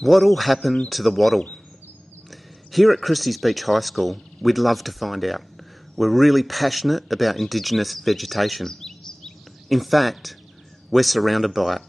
What all happened to the wattle? Here at Christies Beach High School, we'd love to find out. We're really passionate about Indigenous vegetation. In fact, we're surrounded by it.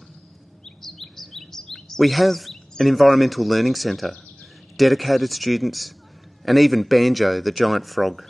We have an environmental learning centre, dedicated students, and even Banjo, the giant frog.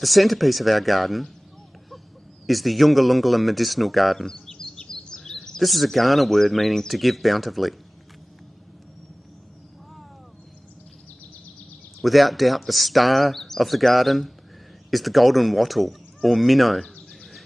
The centrepiece of our garden is the Yunggullungalla Medicinal Garden. This is a Kaurna word meaning to give bountifully. Without doubt, the star of the garden is the golden wattle or minno.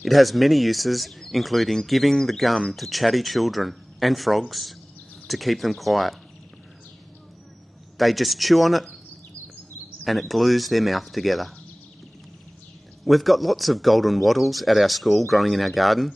It has many uses, including giving the gum to chatty children and frogs to keep them quiet. They just chew on it and it glues their mouth together. We've got lots of golden wattles at our school growing in our garden,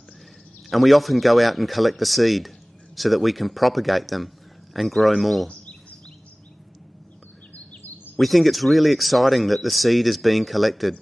and we often go out and collect the seed so that we can propagate them and grow more. We think it's really exciting that the seed is being collected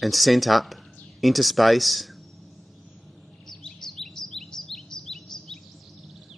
and sent up into space.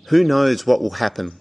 Who knows what will happen?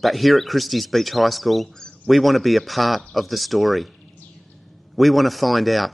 But here at Christies Beach High School, we want to be a part of the story. We want to find out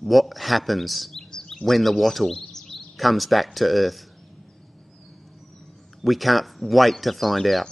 what happens when the wattle comes back to Earth. We can't wait to find out.